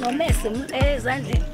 ngomesi mm, ezandleni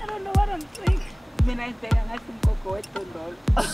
I don't know what I'm doing. mina ngibheka ngathi mgogo wedondolo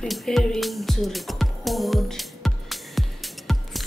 Preparing to record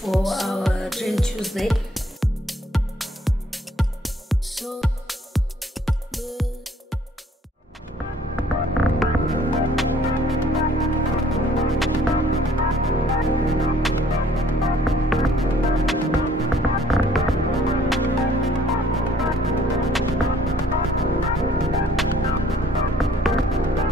for our Trend Tuesday.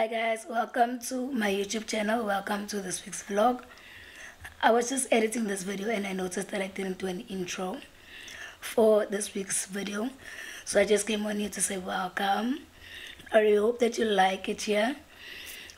Hi guys, welcome to my YouTube channel. Welcome to this week's vlog. I was just editing this video and I noticed that I didn't do an intro for this week's video. So I just came on here to say welcome. I really hope that you like it here.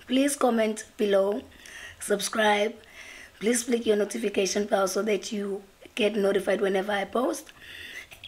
Please comment below, subscribe. Please click your notification bell so that you get notified whenever I post.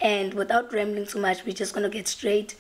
And without rambling too much, we're just gonna get straight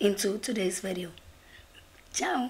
into today's video. Ciao.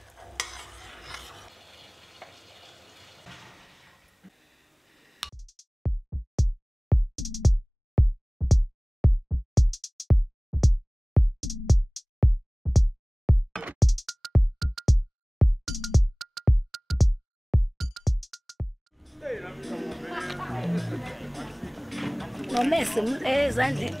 Ngomesi ezandleni.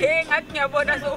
Hey ngathi ngiyabona so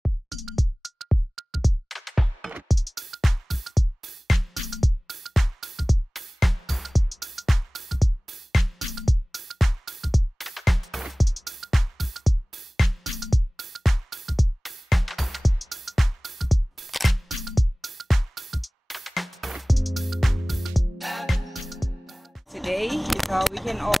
Today is our weekend off,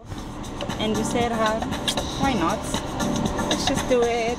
and we said, uh, why not? Let's just do it.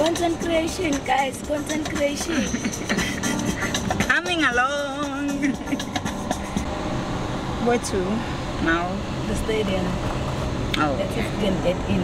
content creation guys content creation Coming along. Where to now? the stadium Oh, let's see can get in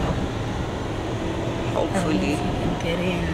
hopefully. If can get in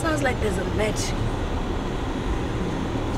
sounds like there's a match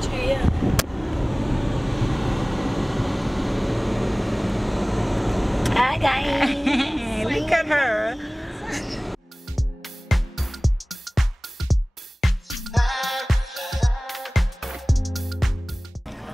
Cheer. hi guys Look at her.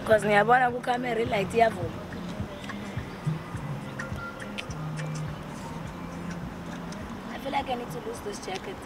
because ngiyabona kukamera ilight iyavuma I feel like I need to lose this jacket.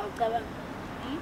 Awucabanga? Hmm?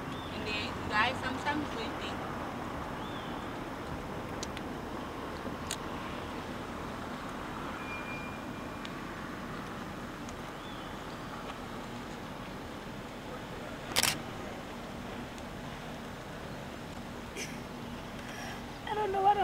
Guys, sometimes waiting. I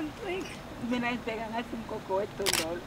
don't know what I'm doing. mina ngibheka ngathi mgogo wedondolo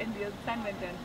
and uyakuthanda njani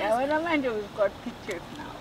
yabona manje we've got pictures now.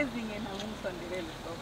Ezinye nawe ngisondelele so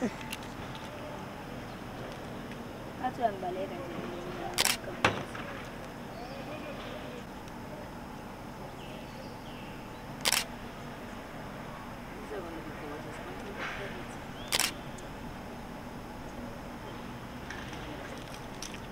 Athi uyangibaleka nje.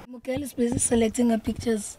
Mukele is busy selecting her pictures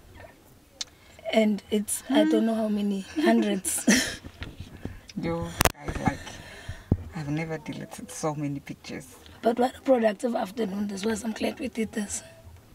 and it's I don't know how many hundreds. yo guys like i've never deleted so many pictures but what a productive afternoon this was. I'm glad we did this.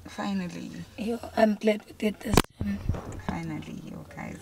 finally Yo, I'm glad we did this. Um, finally yo guys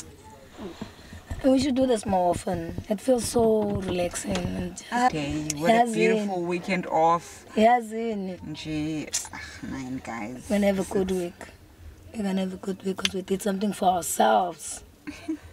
we should do this more often. It feels so relaxing and just okay what a beautiful weekend off yazini. nje ah, man guys We're gonna have a good week. We're gonna have a good week because we did something for ourselves.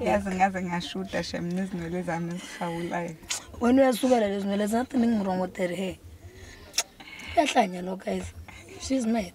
yazi ngaze ngashuta shem nezinwele zami ezihawulayo wena uyasukela lezinto there's nothing wrong with her hair kuyahlanya lo guys. She's mad.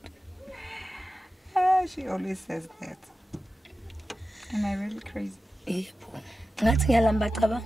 Ah, she always says that. Am I really crazy? yebo. Ngathi ngiyalamba caba.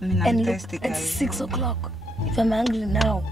Mina and look guys. six o'clock. If i'm hungry now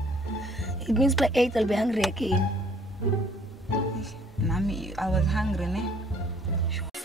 it means by eight i'll be hungry again. Mommy, I was hungry, ne?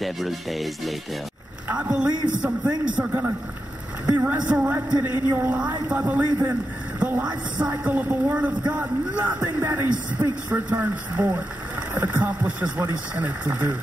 Several days later. I believe some things are going to be resurrected in your life. I believe in the life cycle of the Word of God. Nothing that He speaks returns void. It accomplishes what He sent it to do.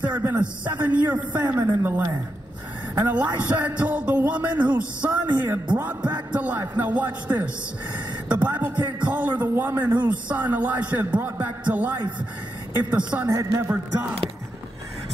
There had been a seven year famine in the land. And Elisha had told the woman whose son he had brought back to life. Now, watch this. The Bible can't call her the woman whose son Elisha had brought back to life if the son had never died.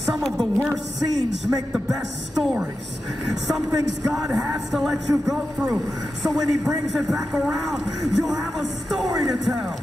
Some of the worst scenes make the best stories. Some things God has to let you go through. So when He brings it back around, you'll have a story to tell.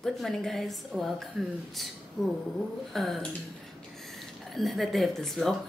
Good morning, guys. Welcome to um, another day of this vlog.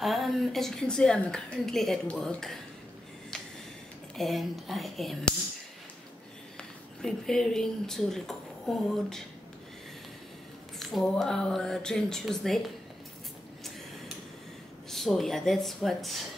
Um, as you can see, I'm currently at work and I am preparing to record for our Trend Tuesday. So, yeah, that's what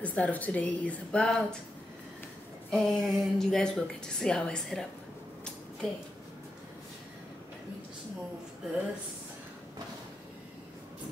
the start of today is about and you guys will get to see how I set up. Okay. Let me just move this.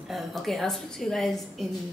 Um, okay, I'll speak to you guys in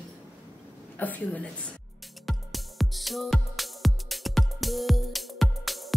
a few minutes. So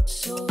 so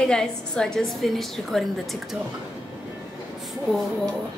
Hey guys, so I just finished recording the TikTok for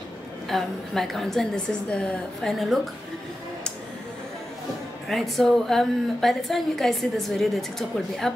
um, my content. This is the final look. Right, so um, by the time you guys see this video, the TikTok will be up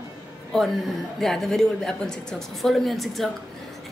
on, yeah, the video will be up on TikTok. So follow me on TikTok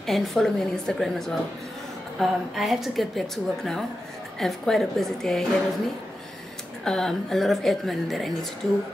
and follow me on Instagram as well. Um, I have to get back to work now. I have quite a busy day ahead of me. Um, a lot of admin that I need to do.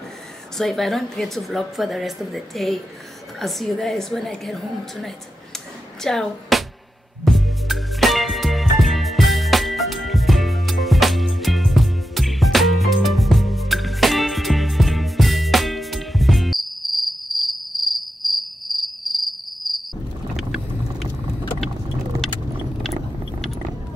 So if I don't get to vlog for the rest of the day, I'll see you guys when I get home tonight. Ciao.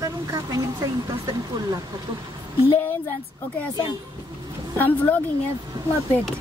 ngicela ungikhave ngimse into senifoni lapho to le enzansi. Okay asan i'm vlogging eva ungabhedi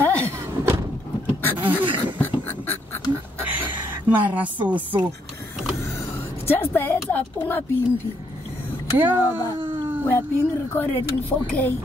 mara soso. Just a heads up ungabhimbi. Ngoba we are being recorded in 4k